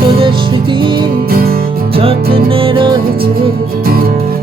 তোদের যত্নে রয়েছে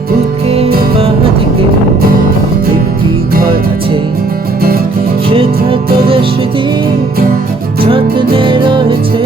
বুকে বাঁদিকে একটি ঘর আছে সেথা তোদের স্মৃতি রয়েছে।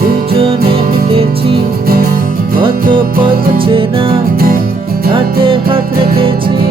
দুজনে হেঁটেছি, কত পথ না হাতে হাত রেখেছি।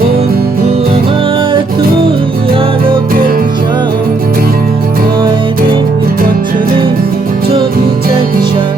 বন্ধু আমার, তুই হয়তো বছরে যদি চাই নিশান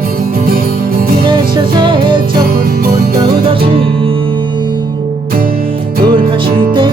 দিনের শেষে যখন মনটা উদাসী, তোর হাসিতে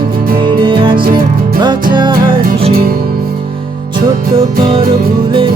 ছোট বড় ভুলে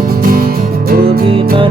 অভিমান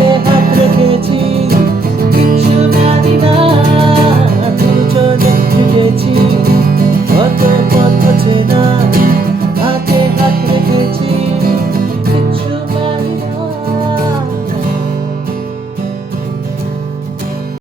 happy to get you.